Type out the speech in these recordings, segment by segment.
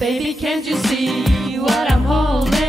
Baby, can't you see what I'm holding?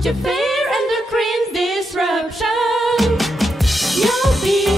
Don't you fear endocrine disruption? You'll be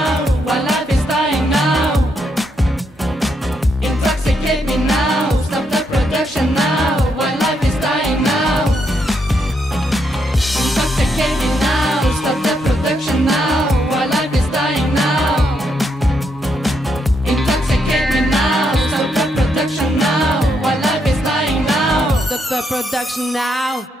the production now.